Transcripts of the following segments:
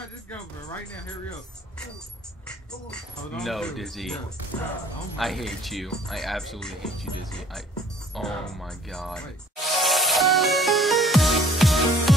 Bro, just go. Right now, hurry up. No. Dizzy. Oh I hate you. I absolutely hate you, Dizzy. I. Oh my god. Wait.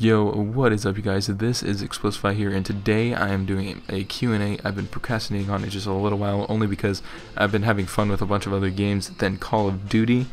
Yo, what is up you guys? This is Xplicify here and today I am doing a Q&A. I've been procrastinating on it just a little while only because I've been having fun with a bunch of other games than Call of Duty.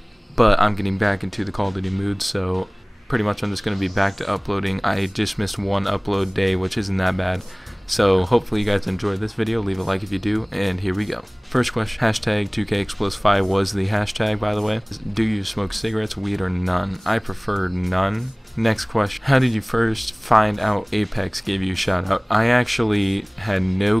But I'm getting back into the Call of Duty mood, so pretty much I'm just going to be back to uploading. I just missed one upload day, which isn't that bad. So hopefully you guys enjoyed this video. Leave a like if you do, and here we go. First question, hashtag 2KXplicify was the hashtag, by the way. Do you smoke cigarettes, weed, or none? I prefer none. Next question, how did you first find out Apex gave you a shout out? I actually had no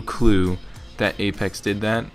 clue that Apex did that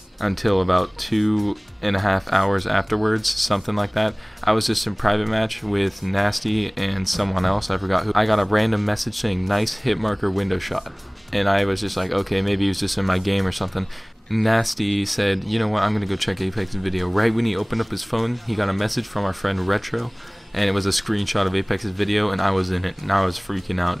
until about two and a half hours afterwards, something like that. I was just in private match with Nasty and someone else. I forgot who. I got a random message saying nice hit marker window shot, and I was just like, okay, maybe he was just in my game or something. Nasty said, you know what, I'm gonna go check Apex's video. Right when he opened up his phone, he got a message from our friend Retro, and it was a screenshot of Apex's video, and I was in it, and I was freaking out.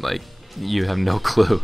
Like, you have no clue.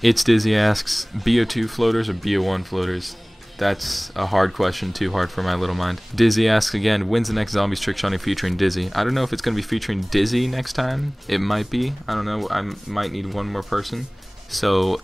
It's Dizzy asks, BO2 floaters or BO1 floaters? That's a hard question, too hard for my little mind. Dizzy asks again, when's the next Zombies Trick Shotting featuring Dizzy? I don't know if it's going to be featuring Dizzy next time. It might be. I don't know. I might need one more person. So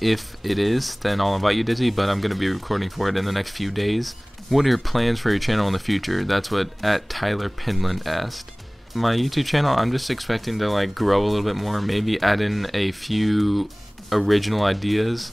if it is, then I'll invite you, Dizzy, but I'm going to be recording for it in the next few days. What are your plans for your channel in the future? That's what at Tyler Pinland asked. My YouTube channel, I'm just expecting to like grow a little bit more, maybe add in a few original ideas.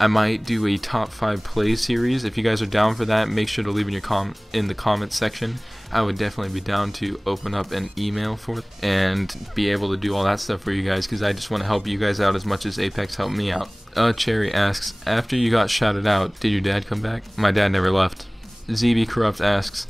I might do a top 5 play series. If you guys are down for that, make sure to leave in your com in the comments section. I would definitely be down to open up an email for and be able to do all that stuff for you guys because I just want to help you guys out as much as Apex helped me out. Uh, Cherry asks, after you got shouted out, did your dad come back? My dad never left. ZB Corrupt asks,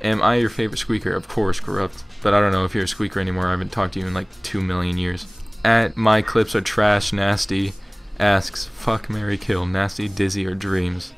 am I your favorite squeaker? Of course, Corrupt. But I don't know if you're a squeaker anymore. I haven't talked to you in like 2 million years. At my clips are trash nasty asks, fuck Mary Kill, nasty, dizzy, or dreams?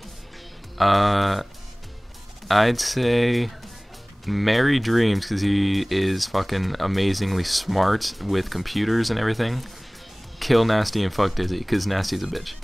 Uh, I'd say Mary Dreams because he is fucking amazingly smart with computers and everything. Kill Nasty and fuck Dizzy because Nasty's a bitch.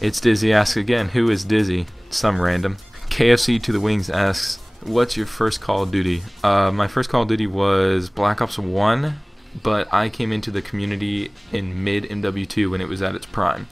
It's Dizzy asks again, who is Dizzy? Some random. KFC to the Wings asks, what's your first Call of Duty? Uh, my first Call of Duty was Black Ops 1, but I came into the community in mid MW2 when it was at its prime.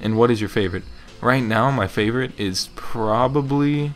And what is your favorite? Right now, my favorite is probably,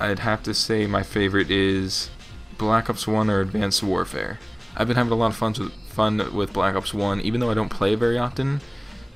I'd have to say my favorite is Black Ops 1 or Advanced Warfare. I've been having a lot of fun with, fun with Black Ops 1, even though I don't play very often.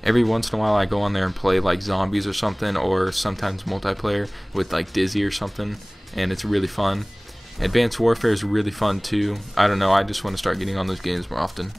Every once in a while, I go on there and play like zombies or something, or sometimes multiplayer with like Dizzy or something, and it's really fun. Advanced Warfare is really fun too. I don't know, I just want to start getting on those games more often.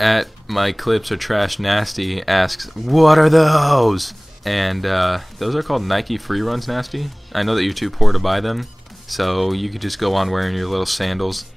At my clips are trash nasty asks, "What are those?" And uh, those are called Nike Free Runs Nasty. I know that you're too poor to buy them, so you could just go on wearing your little sandals.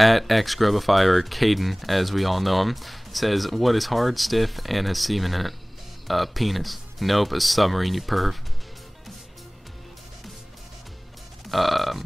At X Grubify or Caden, as we all know him, says, "What is hard, stiff, and has semen in it?" Uh, penis. Nope, a submarine, you perv. Um.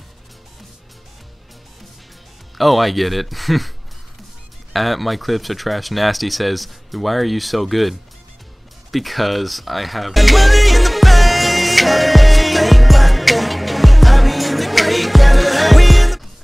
Oh, I get it. At my clips are trash nasty says, "Why are you so good?" Because I have.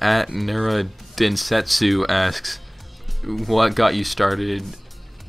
At Nura Densetsu asks, "What got you started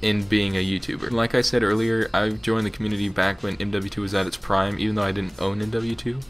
in being a YouTuber?" Like I said earlier, I joined the community back when MW2 was at its prime. Even though I didn't own MW2,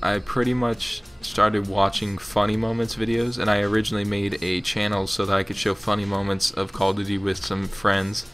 I pretty much started watching funny moments videos, and I originally made a channel so that I could show funny moments of Call of Duty with some friends.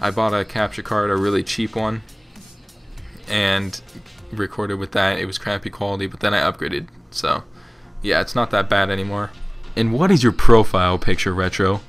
I bought a capture card, a really cheap one, and recorded with that. It was crappy quality, but then I upgraded. So, yeah, it's not that bad anymore. And what is your profile picture, Retro?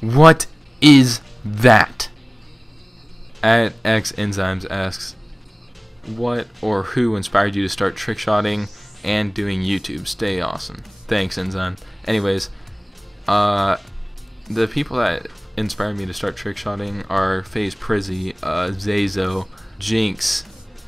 What is that? At X Enzymes asks, what or who inspired you to start trick shotting and doing YouTube? Stay awesome. Thanks, Enzyme. Anyways, uh, the people that inspired me to start trick shotting are FaZe Prizzy, uh, Zazo, Jinx,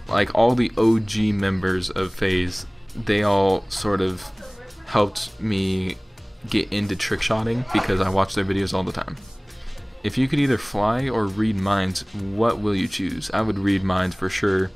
like all the OG members of FaZe, they all sort of helped me get into trickshotting because I watch their videos all the time. If you could either fly or read minds, what will you choose? I would read minds for sure.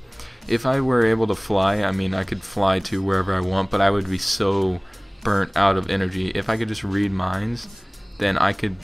If I were able to fly, I mean, I could fly to wherever I want, but I would be so burnt out of energy. If I could just read minds, then I could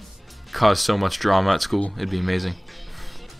cause so much drama at school. It'd be amazing.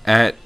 At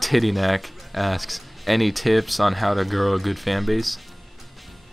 Tittyneck asks, any tips on how to grow a good fan base?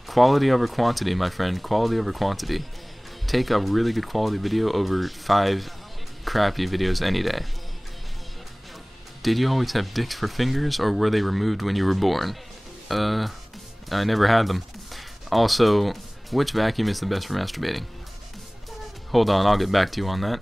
Quality over quantity, my friend. Quality over quantity. Take a really good quality video over five crappy videos any day. Did you always have dicks for fingers, or were they removed when you were born? Uh, I never had them. Also, which vacuum is the best for masturbating? Hold on, I'll get back to you on that.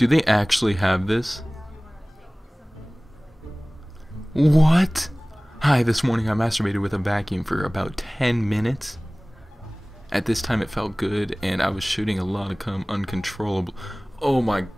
Do they actually have this? What? Hi, this morning I masturbated with a vacuum for about 10 minutes. At this time it felt good and I was shooting a lot of cum uncontrollable. Oh my...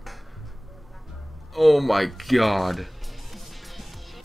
Oh my god.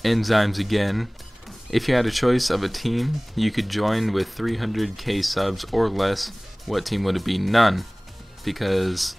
Enzymes again. If you had a choice of a team you could join with 300k subs or less, what team would it be? None. Because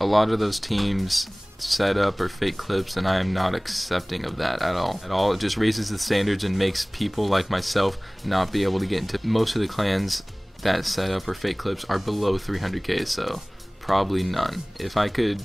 a lot of those teams set up or fake clips and I am not accepting of that at all. At all. It just raises the standards and makes people like myself not be able to get into most of the clans that set up or fake clips are below 300k so probably none. If I could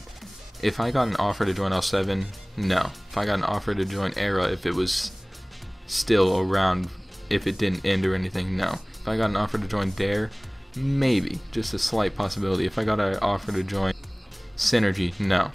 if I got an offer to join L7, no. If I got an offer to join Era if it was still around if it didn't end or anything, no. If I got an offer to join Dare, maybe, just a slight possibility. If I got an offer to join Synergy, no.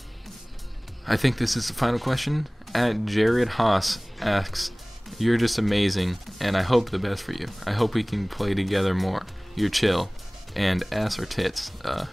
I think this is the final question. At Jared Haas asks, You're just amazing, and I hope the best for you. I hope we can play together more. You're chill. And ass or tits. Uh,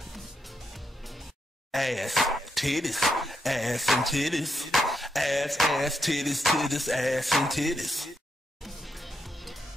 ass, titties, ass and titties, ass, ass, titties, titties, ass and titties.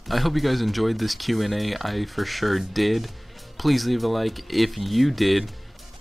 I hope you guys enjoyed this Q&A. I for sure did. Please leave a like if you did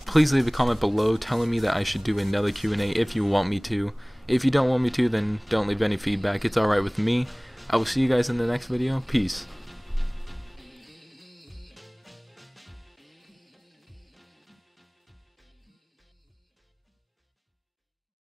please leave a comment below telling me that I should do another Q&A if you want me to. If you don't want me to, then don't leave any feedback. It's alright with me. I will see you guys in the next video. Peace.